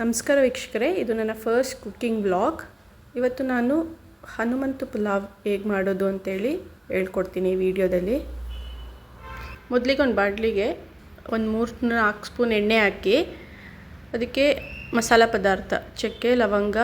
ನಮಸ್ಕಾರ ವೀಕ್ಷಕರೇ, ಇದು ನನ್ನ ಫಸ್ಟ್ ಕುಕ್ಕಿಂಗ್ ಬ್ಲಾಗ್ ಇವತ್ತು ನಾನು ಹನುಮಂತ ಪುಲಾವ್ ಹೇಗೆ ಮಾಡೋದು ಅಂತೇಳಿ ಹೇಳ್ಕೊಡ್ತೀನಿ ವಿಡಿಯೋದಲ್ಲಿ. ಮೊದಲಿಗೆ ಒಂದು ಬಾಣಲಿಗೆ ಒಂದು ಮೂರು ನಾಲ್ಕು ಸ್ಪೂನ್ ಎಣ್ಣೆ ಹಾಕಿ, ಅದಕ್ಕೆ ಮಸಾಲ ಪದಾರ್ಥ, ಚಕ್ಕೆ, ಲವಂಗ,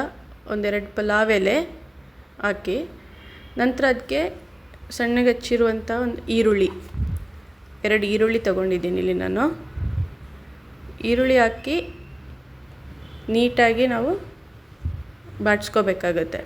ಒಂದೆರಡು ಪಲಾವ್ ಎಲೆ ಹಾಕಿ, ನಂತರ ಅದಕ್ಕೆ ಸಣ್ಣಗೆ ಹಚ್ಚಿರುವಂಥ ಒಂದು ಈರುಳ್ಳಿ, ಎರಡು ಈರುಳ್ಳಿ ತಗೊಂಡಿದ್ದೀನಿ ಇಲ್ಲಿ ನಾನು. ಈರುಳ್ಳಿ ಹಾಕಿ ನೀಟಾಗಿ ನಾವು ಬಾಡಿಸ್ಕೋಬೇಕಾಗತ್ತೆ.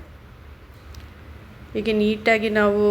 ಹೀಗೆ ನೀಟಾಗಿ ನಾವು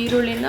ಈರುಳ್ಳಿನ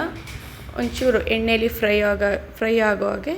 ಒಂಚೂರು ಎಣ್ಣೆಯಲ್ಲಿ ಫ್ರೈ ಆಗ, ಫ್ರೈ ಆಗೋ ಹಾಗೆ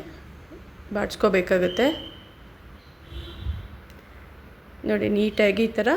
ಬಾಡಿಸ್ಕೋಬೇಕಾಗತ್ತೆ. ನೋಡಿ ನೀಟಾಗಿ ಈ ಥರ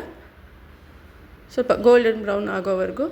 ಸ್ವಲ್ಪ ಗೋಲ್ಡನ್ ಬ್ರೌನ್ ಆಗೋವರೆಗೂ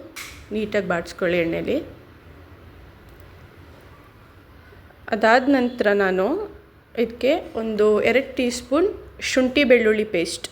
ನೀಟಾಗಿ ಬಾಡಿಸ್ಕೊಳ್ಳಿ ಎಣ್ಣೆಯಲ್ಲಿ ಅದಾದ ನಂತರ ನಾನು ಇದಕ್ಕೆ ಒಂದು ಎರಡು ಟೀ ಸ್ಪೂನ್ ಶುಂಠಿ ಬೆಳ್ಳುಳ್ಳಿ ಪೇಸ್ಟ್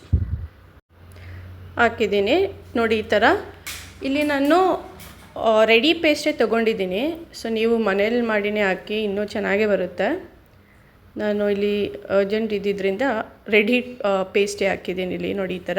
ಹಾಕಿದ್ದೀನಿ. ನೋಡಿ ಈ ಥರ. ಇಲ್ಲಿ ನಾನು ರೆಡಿ ಪೇಸ್ಟೇ ತೊಗೊಂಡಿದ್ದೀನಿ. ಸೊ ನೀವು ಮನೇಲಿ ಮಾಡಿನೇ ಹಾಕಿ ಇನ್ನೂ ಚೆನ್ನಾಗೇ ಬರುತ್ತೆ. ನಾನು ಇಲ್ಲಿ ಅರ್ಜೆಂಟ್ ಇದ್ದಿದ್ದರಿಂದ ರೆಡಿ ಪೇಸ್ಟೇ ಹಾಕಿದ್ದೀನಿ ಇಲ್ಲಿ. ನೋಡಿ ಈ ಥರ.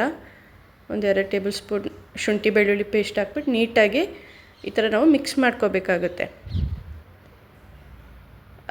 ಒಂದು ಎರಡು ಟೇಬಲ್ ಸ್ಪೂನ್ ಶುಂಠಿ ಬೆಳ್ಳುಳ್ಳಿ ಪೇಸ್ಟ್ ಹಾಕ್ಬಿಟ್ಟು ನೀಟಾಗಿ ಈ ಥರ ನಾವು ಮಿಕ್ಸ್ ಮಾಡ್ಕೋಬೇಕಾಗುತ್ತೆ.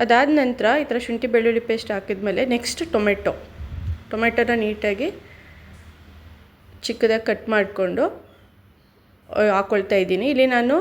ಅದಾದ ನಂತರ ಈ ಥರ ಶುಂಠಿ ಬೆಳ್ಳುಳ್ಳಿ ಪೇಸ್ಟ್ ಹಾಕಿದ್ಮೇಲೆ ನೆಕ್ಸ್ಟ್ ಟೊಮೆಟೊ ಟೊಮೆಟೊನ ನೀಟಾಗಿ ಚಿಕ್ಕದಾಗಿ ಕಟ್ ಮಾಡಿಕೊಂಡು ಹಾಕ್ಕೊಳ್ತಾ ಇದ್ದೀನಿ. ಇಲ್ಲಿ ನಾನು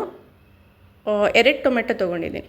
ಎರಡು ಟೊಮೆಟೊ ತೊಗೊಂಡಿದ್ದೀನಿ.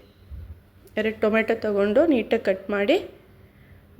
ಎರಡು ಟೊಮೆಟೊ ತೊಗೊಂಡು ನೀಟಾಗಿ ಕಟ್ ಮಾಡಿ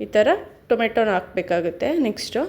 ಈ ಥರ ಟೊಮೆಟೊನ ಹಾಕಬೇಕಾಗುತ್ತೆ ನೆಕ್ಸ್ಟು.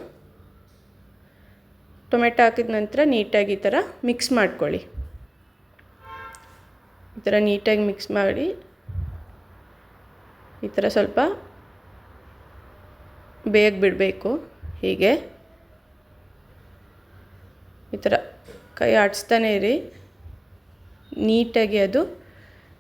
ಟೊಮೆಟೊ ಹಾಕಿದ ನಂತರ ನೀಟಾಗಿ ಈ ಥರ ಮಿಕ್ಸ್ ಮಾಡ್ಕೊಳ್ಳಿ. ಈ ಥರ ನೀಟಾಗಿ ಮಿಕ್ಸ್ ಮಾಡಿ ಈ ಥರ ಸ್ವಲ್ಪ ಬೇಗ ಬಿಡಬೇಕು. ಹೀಗೆ. ಈ ಥರ ಕೈ ಆಡಿಸ್ತಾನೆ ಇರಿ. ನೀಟಾಗಿ ಅದು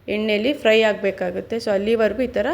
ಎಣ್ಣೆಯಲ್ಲಿ ಫ್ರೈ ಆಗಬೇಕಾಗುತ್ತೆ. ಸೊ ಅಲ್ಲಿವರೆಗೂ ಈ ಥರ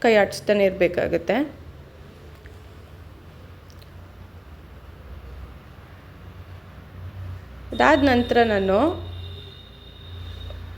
ಕೈ ಆಡಿಸ್ತಾನೆ ಇರಬೇಕಾಗುತ್ತೆ. ಅದಾದ ನಂತರ ನಾನು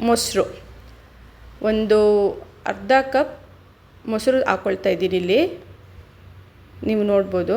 ಮೊಸರು. ಒಂದು ಅರ್ಧ ಕಪ್ ಮೊಸರು ಹಾಕ್ಕೊಳ್ತಾ ಇದ್ದೀನಿ ಇಲ್ಲಿ. ನೀವು ನೋಡ್ಬೋದು.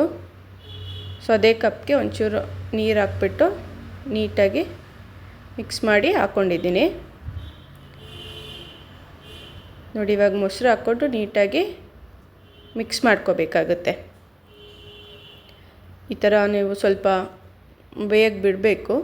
ಸೊ ಅದೇ ಕಪ್ಗೆ ಒಂಚೂರು ನೀರು ಹಾಕ್ಬಿಟ್ಟು ನೀಟಾಗಿ ಮಿಕ್ಸ್ ಮಾಡಿ ಹಾಕ್ಕೊಂಡಿದ್ದೀನಿ ನೋಡಿ, ಇವಾಗ ಮೊಸರು ಹಾಕ್ಕೊಂಡು ನೀಟಾಗಿ ಮಿಕ್ಸ್ ಮಾಡ್ಕೋಬೇಕಾಗುತ್ತೆ. ಈ ಥರ ನೀವು ಸ್ವಲ್ಪ ಬೇಗ ಬಿಡಬೇಕು.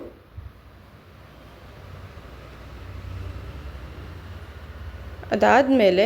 ಅದಾದಮೇಲೆ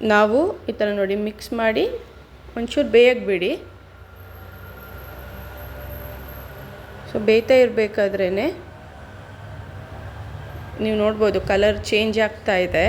ನಾವು ಈ ಥರ ನೋಡಿ ಮಿಕ್ಸ್ ಮಾಡಿ ಒಂಚೂರು ಬೇಯಕ್ಕೆ ಬಿಡಿ ಸೊ ಬೇಯ್ತಾ ಇರಬೇಕಾದ್ರೇ ನೀವು ನೋಡ್ಬೋದು ಕಲರ್ ಚೇಂಜ್ ಆಗ್ತಾ ಇದೆ.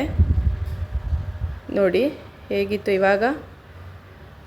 ನೋಡಿ ಹೇಗಿತ್ತು ಇವಾಗ?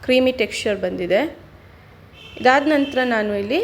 ಕ್ರೀಮಿ ಟೆಕ್ಸ್ಚರ್ ಬಂದಿದೆ. ಇದಾದ ನಂತರ ನಾನು ಇಲ್ಲಿ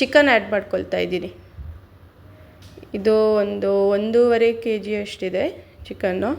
ಚಿಕನ್ ಆ್ಯಡ್ ಮಾಡ್ಕೊಳ್ತಾ ಇದ್ದೀನಿ. ಇದು ಒಂದು ಒಂದೂವರೆ ಕೆ ಜಿ ಅಷ್ಟಿದೆ ಚಿಕನ್ನು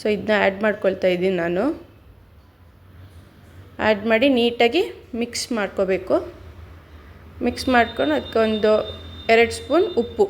ಸೊ ಇದನ್ನ ಆ್ಯಡ್ ಮಾಡ್ಕೊಳ್ತಾ ಇದ್ದೀನಿ ನಾನು. ಆ್ಯಡ್ ಮಾಡಿ ನೀಟಾಗಿ ಮಿಕ್ಸ್ ಮಾಡ್ಕೋಬೇಕು. ಮಿಕ್ಸ್ ಮಾಡ್ಕೊಂಡು ಅದಕ್ಕೊಂದು ಎರಡು ಸ್ಪೂನ್ ಉಪ್ಪು.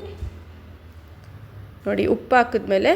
ನೋಡಿ, ಉಪ್ಪು ಹಾಕಿದ್ಮೇಲೆ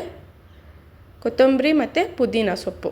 ಕೊತ್ತಂಬರಿ ಮತ್ತು ಪುದೀನ ಸೊಪ್ಪು.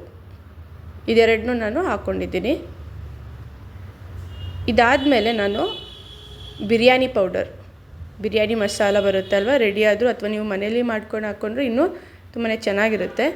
ಇದೆರಡನ್ನೂ ನಾನು ಹಾಕ್ಕೊಂಡಿದ್ದೀನಿ ಇದಾದಮೇಲೆ ನಾನು ಬಿರಿಯಾನಿ ಪೌಡರ್. ಬಿರಿಯಾನಿ ಮಸಾಲ ಬರುತ್ತಲ್ವ ರೆಡಿ ಆದರೂ ಅಥವಾ ನೀವು ಮನೇಲಿ ಮಾಡ್ಕೊಂಡು ಹಾಕ್ಕೊಂಡ್ರೆ ಇನ್ನೂ ತುಂಬಾ ಚೆನ್ನಾಗಿರುತ್ತೆ.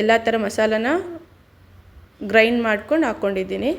ಎಲ್ಲ ಥರ ಮಸಾಲನ ಗ್ರೈಂಡ್ ಮಾಡ್ಕೊಂಡು ಹಾಕ್ಕೊಂಡಿದ್ದೀನಿ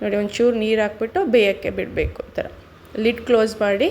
ನೋಡಿ, ಒಂಚೂರು ನೀರು ಹಾಕ್ಬಿಟ್ಟು ಬೇಯೋಕ್ಕೆ ಬಿಡಬೇಕು ಆ ಥರ. ಲಿಡ್ ಕ್ಲೋಸ್ ಮಾಡಿ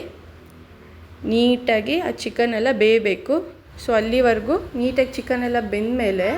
ನೀಟಾಗಿ ಆ ಚಿಕನ್ ಎಲ್ಲ ಬೇಯಬೇಕು. ಸೊ ಅಲ್ಲಿವರೆಗೂ ನೀಟಾಗಿ ಚಿಕನ್ ಎಲ್ಲ ಬೆಂದಮೇಲೆ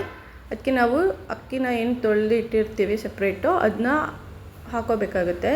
ಅದಕ್ಕೆ ನಾವು ಅಕ್ಕಿನ ಏನು ತೊಳೆದು ಇಟ್ಟಿರ್ತೀವಿ ಸಪ್ರೇಟು ಅದನ್ನ ಹಾಕೋಬೇಕಾಗುತ್ತೆ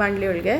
ಬಾಣಲಿ ಒಳಗೆ.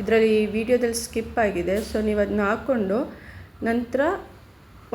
ಇದರಲ್ಲಿ ವಿಡಿಯೋದಲ್ಲಿ ಸ್ಕಿಪ್ ಆಗಿದೆ. ಸೊ ನೀವು ಅದನ್ನ ಹಾಕ್ಕೊಂಡು ನಂತರ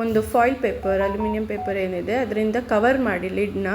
ಒಂದು ಫಾಯಿಲ್ ಪೇಪರ್ ಅಲ್ಯೂಮಿನಿಯಂ ಪೇಪರ್ ಏನಿದೆ, ಅದರಿಂದ ಕವರ್ ಮಾಡಿ ಲಿಡ್ನ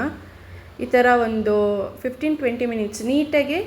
ಈ ಥರ ಒಂದು ಫಿಫ್ಟೀನ್ ಟ್ವೆಂಟಿ ಮಿನಿಟ್ಸ್ ನೀಟಾಗಿ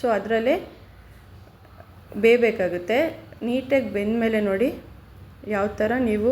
ಸೊ ಅದರಲ್ಲೇ ಬೇಯಬೇಕಾಗುತ್ತೆ. ನೀಟಾಗಿ ಬೆಂದ ಮೇಲೆ ನೋಡಿ, ಯಾವ ಥರ ನೀವು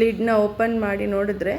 ಲಿಡ್ನ ಓಪನ್ ಮಾಡಿ ನೋಡಿದ್ರೆ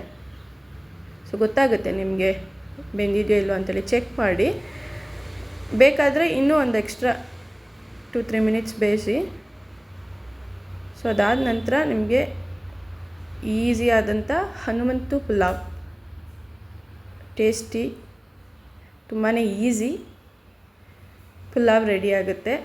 ಸೊ ಗೊತ್ತಾಗುತ್ತೆ ನಿಮಗೆ ಬೆಂದಿದೆಯೋ ಇಲ್ಲೋ ಅಂತೇಳಿ ಚೆಕ್ ಮಾಡಿ. ಬೇಕಾದರೆ ಇನ್ನೂ ಒಂದು ಎಕ್ಸ್ಟ್ರಾ ಟು ತ್ರೀ ಮಿನಿಟ್ಸ್ ಬೇಯಿಸಿ ಸೊ ಅದಾದ ನಂತರ ನಿಮಗೆ ಈಸಿಯಾದಂಥ ಹನುಮಂತು ಪುಲಾವ್. ಟೇಸ್ಟಿ ತುಂಬಾ ಈಸಿ ಪುಲಾವ್ ರೆಡಿ ಆಗುತ್ತೆ.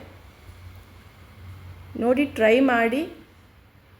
ನೋಡಿ ಟ್ರೈ ಮಾಡಿ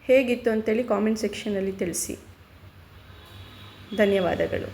ಹೇಗಿತ್ತು ಅಂತೇಳಿ ಕಾಮೆಂಟ್ ಸೆಕ್ಷನಲ್ಲಿ ತಿಳಿಸಿ. ಧನ್ಯವಾದಗಳು.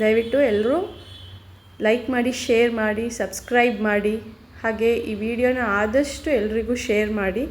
ದಯವಿಟ್ಟು ಎಲ್ಲರೂ ಲೈಕ್ ಮಾಡಿ ಶೇರ್ ಮಾಡಿ ಸಬ್ಸ್ಕ್ರೈಬ್ ಮಾಡಿ. ಹಾಗೆ ಈ ವಿಡಿಯೋನ ಆದಷ್ಟು ಎಲ್ರಿಗೂ ಶೇರ್ ಮಾಡಿ.